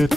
That's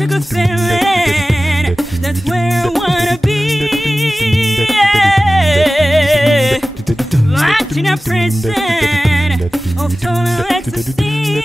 a good feeling. That's where I wanna be. Watching a of total oh, ecstasy.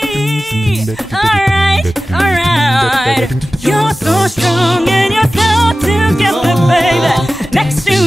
Alright, alright. You're so strong and you're so together, baby. Next to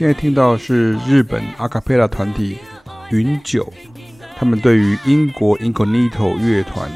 现在听到是日本阿卡贝拉团体云九，他们对于英国 Incognito 乐团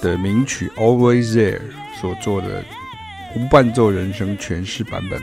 的名曲《Always There》所做的无伴奏人声诠释版本。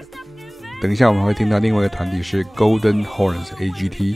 等一下我们会听到另外一个团体是 Golden Horns AGT，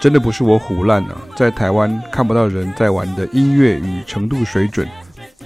真的不是我唬烂啊，在台湾看不到人在玩的音乐与程度水准，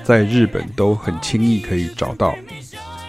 在日本都很轻易可以找到。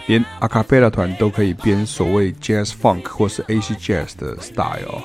连阿卡贝拉团都可以编所谓 jazz funk 或是 AC jazz 的 style。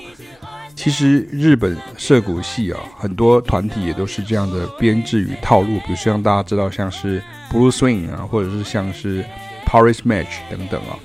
其实日本涩谷系啊，很多团体也都是这样的编制与套路。比如像大家知道，像是 Blue Swing 啊，或者是像是 Paris Match 等等啊。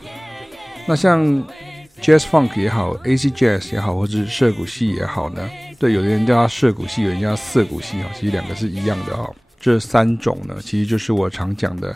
那像 jazz funk 也好，AC jazz 也好，或者是涩谷系也好呢？对，有的人叫它涩谷系，有人叫它涩谷系啊，其实两个是一样的啊。这三种呢，其实就是我常讲的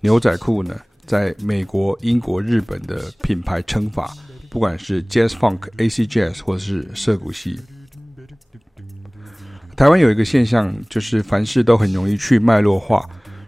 牛仔裤呢。在美国、英国、日本的品牌称法，不管是 Jazz Funk、AC Jazz 或者是涩谷系，台湾有一个现象，就是凡事都很容易去脉络化，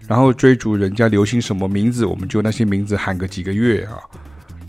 然后追逐人家流行什么名字，我们就那些名字喊个几个月啊，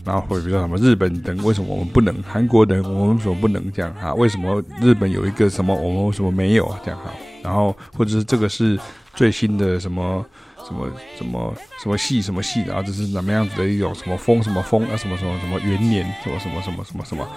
然后或者比如说什么日本人为什么我们不能，韩国人我们为什么不能这样哈？为什么日本有一个什么我们为什么没有啊？这样哈？然后或者是这个是最新的什么？什么什么什么系什么系，然后这是怎么样子的一种什么风什么风啊什么什么什么元年什么什么什么什么什么，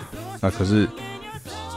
那可是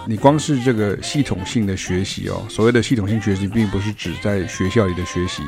你光是这个系统性的学习哦，所谓的系统性学习，并不是指在学校里的学习，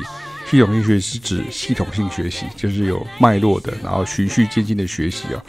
系统性学习是指系统性学习，就是有脉络的，然后循序渐进的学习啊。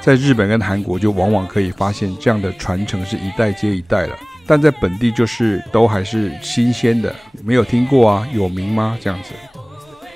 在日本跟韩国，就往往可以发现这样的传承是一代接一代了，但在本地就是都还是新鲜的，没有听过啊，有名吗？这样子。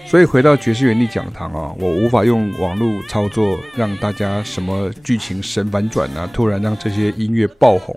所以回到爵士原理讲堂啊，我无法用网络操作让大家什么剧情神反转啊，突然让这些音乐爆红，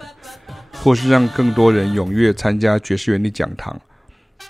或是让更多人踊跃参加爵士原理讲堂。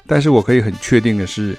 但是我可以很确定的是，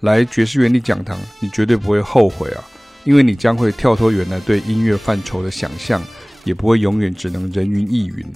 来爵士原理讲堂，你绝对不会后悔啊，因为你将会跳脱原来对音乐范畴的想象，也不会永远只能人云亦云。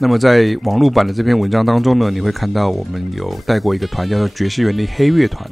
那么在网络版的这篇文章当中呢，你会看到我们有带过一个团叫做爵士园的黑乐团。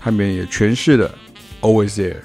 他们也诠释了 Always There，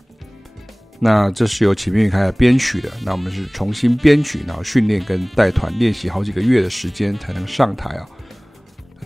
那这是由秦明宇开来编曲的。那我们是重新编曲，然后训练跟带团练习好几个月的时间才能上台啊。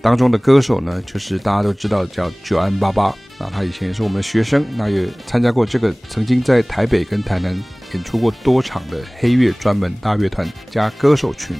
当中的歌手呢，就是大家都知道叫九安巴巴，那他以前也是我们的学生，那也参加过这个曾经在台北跟台南演出过多场的黑乐专门大乐团加歌手群。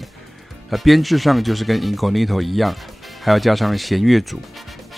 那编制上就是跟 Inconito 一样，还要加上弦乐组。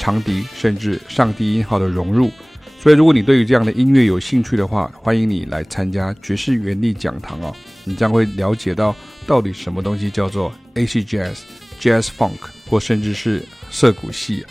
长笛甚至上低音号的融入，所以如果你对于这样的音乐有兴趣的话，欢迎你来参加爵士原力讲堂哦。你将会了解到到底什么东西叫做 AC Jazz、Jazz Funk 或甚至是涩谷系。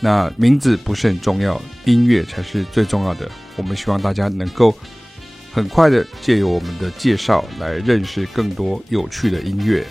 那名字不是很重要，音乐才是最重要的。我们希望大家能够很快的借由我们的介绍来认识更多有趣的音乐。